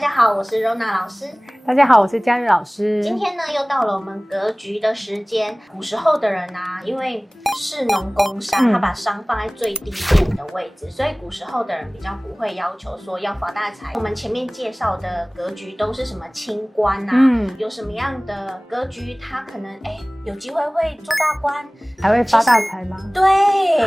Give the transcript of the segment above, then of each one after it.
大家好，我是 Rona 老师。大家好，我是佳玉老师。今天呢，又到了我们格局的时间。古时候的人啊，因为士农工商，他把商放在最低点的位置，嗯，所以古时候的人比较不会要求说要发大财。我们前面介绍的格局都是什么清官啊？嗯，有什么样的格局，他可能哎有机会会做大官，还会发大财吗？对。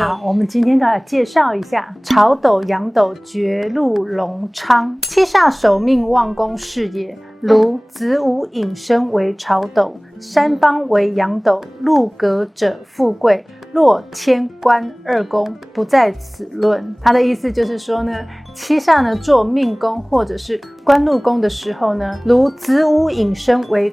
好，我们今天就来介绍一下朝斗、阳斗、绝禄、隆昌，七煞守命旺宫事业。如子午引申为巢斗，三方为阳斗，禄格者富贵。若迁官二宫，不在此论。他的意思就是说呢，七煞呢做命宫或者是官禄宫的时候呢，如子午引申为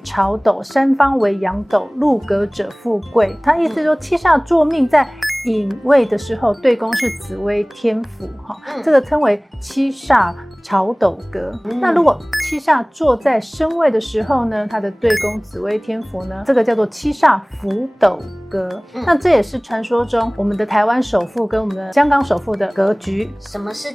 巢斗，三方为阳斗，禄格者富贵。他意思说，七煞做命在寅位的时候，对宫是紫薇天府，哈，这个称为七煞。朝斗格，那如果七煞坐在身位的时候呢，它的对宫紫微天府呢，这个叫做七煞伏斗格。那这也是传说中我们的台湾首富跟我们的香港首富的格局。什么是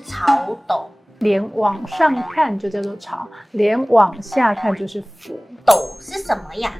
朝斗？脸往上看就叫做巢，脸往下看就是辅。斗是什么呀？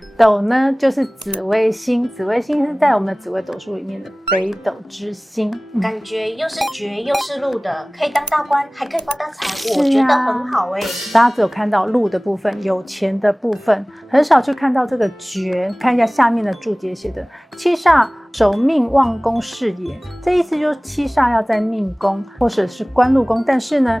斗呢，就是紫微星，紫微星是在我们的紫微斗数里面的。北斗之星，感觉又是绝又是禄的，可以当大官，还可以发大财，我觉得很好哎、欸。大家只有看到禄的部分，有钱的部分，很少去看到这个绝。看一下下面的注解写的，七煞守命旺宫事业，这意思就是七煞要在命宫或者是官禄宫，但是呢，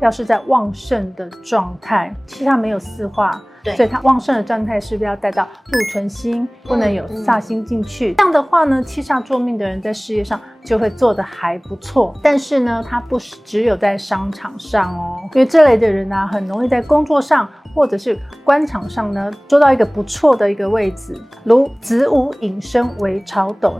要是在旺盛的状态，七煞没有四化。对，所以它旺盛的状态是不是要带到禄存星，不能有煞星进去？嗯嗯。这样的话呢，七煞坐命的人在事业上就会做得还不错。但是呢，他不是只有在商场上哦，因为这类的人呢、很容易在工作上或者是官场上呢，做到一个不错的一个位置。如子午引申为朝斗，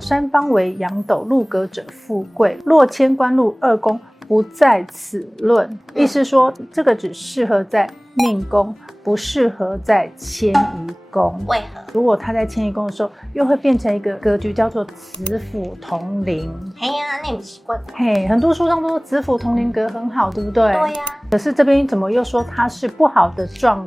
山方为阳斗，禄格者富贵。若迁官禄二宫，不在此论。意思说，这个只适合在命宫。不适合在迁移宫，为何？如果他在迁移宫的时候，又会变成一个格局，叫做子府同临。嘿呀，那也不奇怪。嘿，很多书上都说子府同临格很好，对不对？对呀。可是这边怎么又说它是不好的状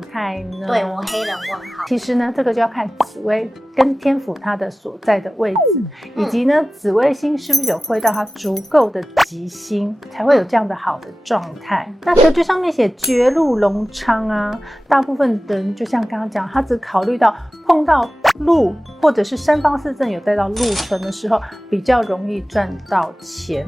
态呢？对，我黑人问号。其实呢，这个就要看紫薇跟天府它的所在的位置，嗯、以及呢紫微星是不是有会到它足够的吉星，才会有这样的好的状态。那格局上面写绝路隆昌啊，大。部分的人就像刚刚讲，他只考虑到碰到路或者是三方四正有带到路存的时候，比较容易赚到钱。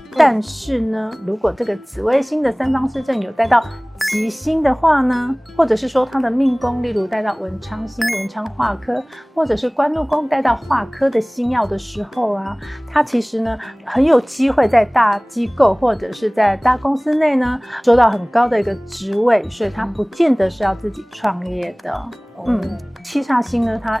但是呢，如果这个紫微星的三方四正有带到吉星的话呢，或者是说他的命宫，例如带到文昌星、文昌化科，或者是官禄宫带到化科的星耀的时候啊，他其实呢很有机会在大机构或者是在大公司内呢做到很高的一个职位，所以他不见得是要自己创业的。嗯，七煞星呢，他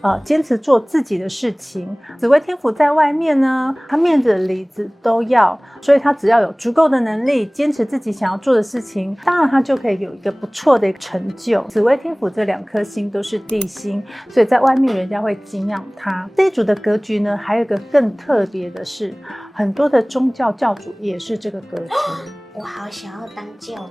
呃坚持做自己的事情。紫薇天府在外面呢，他面子里子都要，所以他只要有足够的能力，坚持自己想要做的事情，当然他就可以有一个不错的成就。紫薇天府这两颗星都是地星，所以在外面人家会敬仰他。这一组的格局呢，还有一个更特别的是，很多的宗教教主也是这个格局。我好想要当教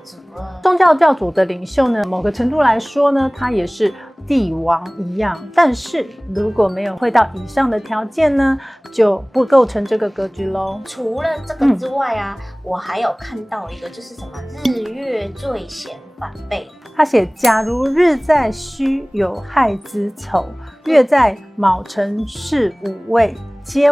主哦！宗教教主的领袖呢，某个程度来说呢，他也是帝王一样。但是如果没有会到以上的条件呢，就不构成这个格局喽。除了这个之外啊，嗯、我还有看到一个，就是什么日月最显反背。他写：假如日在戌有亥子丑，月在卯辰巳午未。皆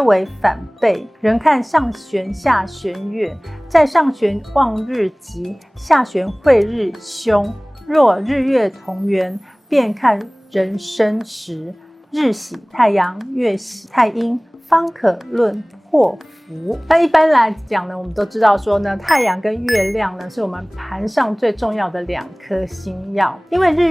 为反背，人看上弦下弦月，在上弦望日吉，下弦晦日凶。若日月同圆，便看人生时，日喜太阳，月喜太阴，方可论。祸福。那一般来讲呢，我们都知道说呢，太阳跟月亮呢是我们盘上最重要的两颗星曜。因为日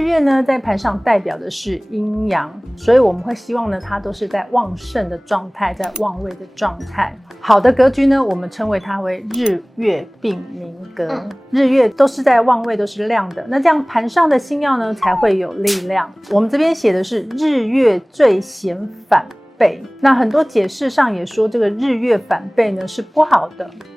月呢在盘上代表的是阴阳，所以我们会希望呢它都是在旺盛的状态，在旺位的状态。好的格局呢，我们称为它为日月并明格，嗯、日月都是在旺位，都是亮的。那这样盘上的星曜呢才会有力量。我们这边写的是日月最显反。背，那很多解释上也说这个日月反背呢是不好的，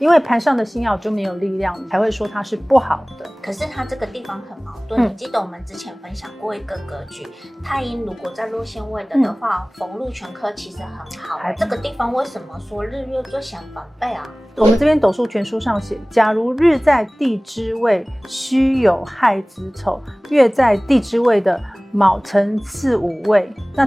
因为盘上的星耀就没有力量，才会说它是不好的。可是它这个地方很矛盾。嗯、你记得我们之前分享过一个格局，太阴如果在落陷位的的话，逢、嗯、禄全科其实很好。还这个地方为什么说日月最相反背啊？我们这边斗数全书上写，假如日在地支位虚有亥子丑，月在地支位的卯辰巳午未，那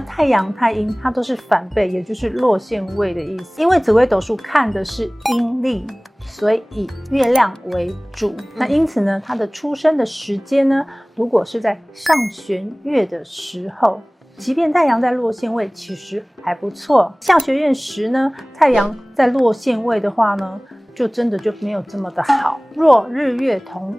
太阳太阴它都是反背，也就是落陷位的意思。因为紫微斗数看的是阴历，所以以月亮为主。那因此呢，它的出生的时间呢，如果是在上弦月的时候。即便太阳在落陷位，其实还不错。下学院时呢，太阳在落陷位的话呢，就真的就没有这么的好。若日月同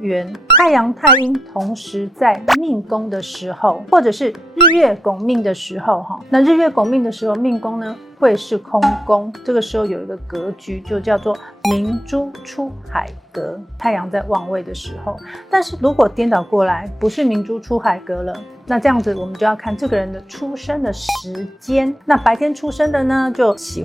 源，太阳太阴同时在命宫的时候，或者是日月拱命的时候，哈，那日月拱命的时候，命宫呢会是空宫。这个时候有一个格局，就叫做明珠出海格。太阳在旺位的时候，但是如果颠倒过来，不是明珠出海格了。那这样子，我们就要看这个人的出生的时间。那白天出生的呢，就喜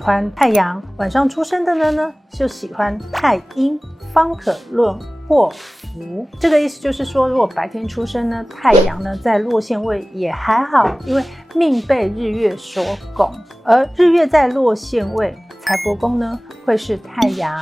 欢太阳；晚上出生的呢，呢就喜欢太阴。方可论祸福。这个意思就是说，如果白天出生呢，太阳呢在落陷位也还好，因为命被日月所拱，而日月在落陷位，财帛宫呢会是太阳。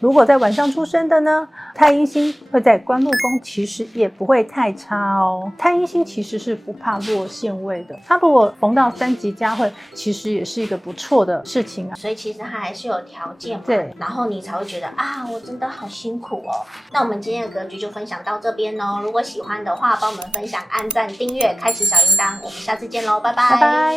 如果在晚上出生的呢，太阴星会在官禄宫，其实也不会太差哦。太阴星其实是不怕落陷位的，它如果逢到三级佳会，其实也是一个不错的事情啊。所以其实它还是有条件嘛，对，然后你才会觉得啊，我真的好辛苦哦。那我们今天的格局就分享到这边哦。如果喜欢的话，帮我们分享、按赞、订阅、开启小铃铛。我们下次见喽，拜拜。拜拜。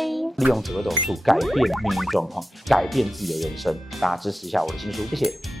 利用紫微斗数改变命运状况，改变自己的人生。大家支持一下我的新书，谢谢。